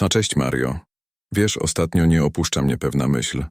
No cześć Mario. Wiesz, ostatnio nie opuszcza mnie pewna myśl.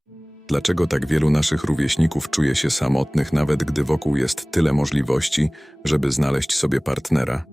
Dlaczego tak wielu naszych rówieśników czuje się samotnych, nawet gdy wokół jest tyle możliwości, żeby znaleźć sobie partnera?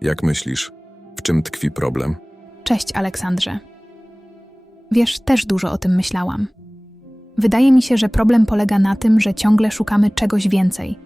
Jak myślisz, w czym tkwi problem? Cześć, Aleksandrze. Wiesz, też dużo o tym myślałam. Wydaje mi się, że problem polega na tym, że ciągle szukamy czegoś więcej,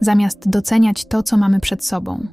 zamiast doceniać to, co mamy przed sobą.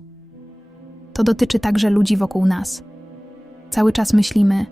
To dotyczy także ludzi wokół nas. Cały czas myślimy,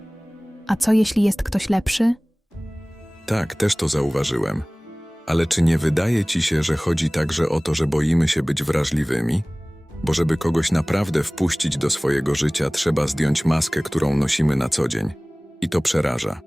a co jeśli jest ktoś lepszy? Tak, też to zauważyłem. Ale czy nie wydaje ci się, że chodzi także o to, że boimy się być wrażliwymi? Bo żeby kogoś naprawdę wpuścić do swojego życia, trzeba zdjąć maskę, którą nosimy na co dzień. I to przeraża.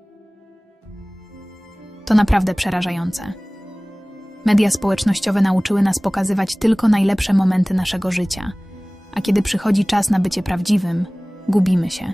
To naprawdę przerażające. Media społecznościowe nauczyły nas pokazywać tylko najlepsze momenty naszego życia, a kiedy przychodzi czas na bycie prawdziwym, gubimy się.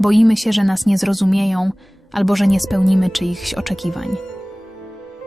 Boimy się, że nas nie zrozumieją albo że nie spełnimy czyichś oczekiwań.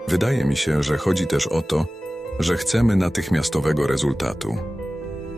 Wydaje mi się, że chodzi też o to, że chcemy natychmiastowego rezultatu.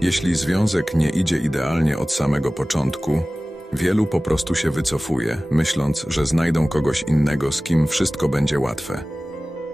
Jeśli związek nie idzie idealnie od samego początku, wielu po prostu się wycofuje, myśląc, że znajdą kogoś innego, z kim wszystko będzie łatwe.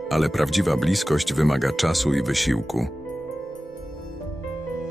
Ale prawdziwa bliskość wymaga czasu i wysiłku.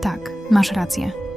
Tak, masz rację.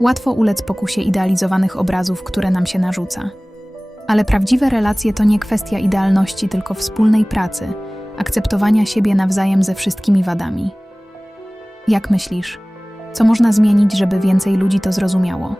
Łatwo ulec pokusie idealizowanych obrazów, które nam się narzuca. Ale prawdziwe relacje to nie kwestia idealności, tylko wspólnej pracy, akceptowania siebie nawzajem ze wszystkimi wadami. Jak myślisz, co można zmienić, żeby więcej ludzi to zrozumiało?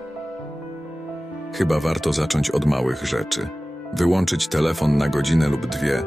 Chyba warto zacząć od małych rzeczy. Wyłączyć telefon na godzinę lub dwie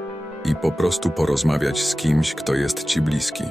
i po prostu porozmawiać z kimś, kto jest ci bliski.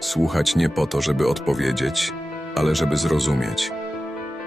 Słuchać nie po to, żeby odpowiedzieć, ale żeby zrozumieć.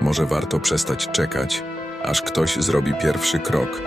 Może warto przestać czekać, aż ktoś zrobi pierwszy krok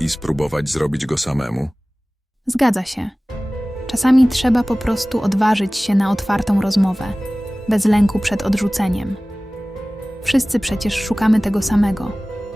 i spróbować zrobić go samemu. Zgadza się. Czasami trzeba po prostu odważyć się na otwartą rozmowę, bez lęku przed odrzuceniem. Wszyscy przecież szukamy tego samego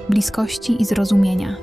bliskości i zrozumienia.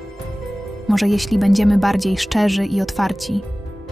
Może jeśli będziemy bardziej szczerzy i otwarci,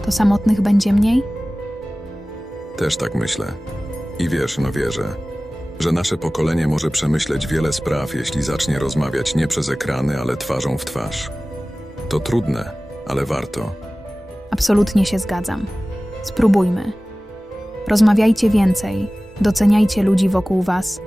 to samotnych będzie mniej? Też tak myślę. I wiesz, no wierzę, że nasze pokolenie może przemyśleć wiele spraw, jeśli zacznie rozmawiać nie przez ekrany, ale twarzą w twarz. To trudne, ale warto. Absolutnie się zgadzam. Spróbujmy. Rozmawiajcie więcej, doceniajcie ludzi wokół Was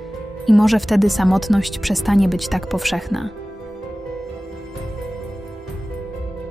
i może wtedy samotność przestanie być tak powszechna.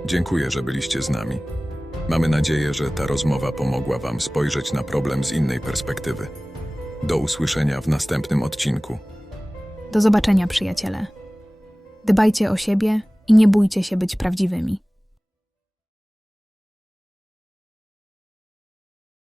Dziękuję, że byliście z nami. Mamy nadzieję, że ta rozmowa pomogła Wam spojrzeć na problem z innej perspektywy. Do usłyszenia w następnym odcinku. Do zobaczenia, przyjaciele. Dbajcie o siebie i nie bójcie się być prawdziwymi.